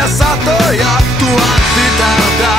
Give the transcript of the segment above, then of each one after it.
ja satoja, tuhat tytärtä,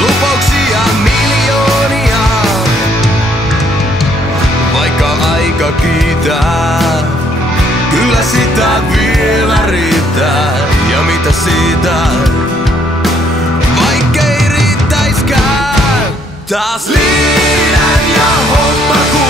lupauksia miljoonia. Vaikka aika kiitää, kyllä sitä vielä riittää. Ja mitä siitä, vaikka ei riittäiskään, taas liian ja homma kuuluu.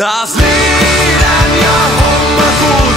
Das Lied ein Jahrhundert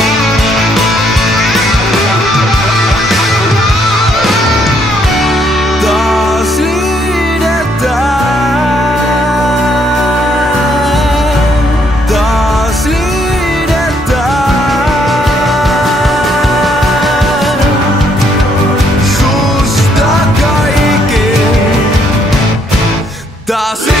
así.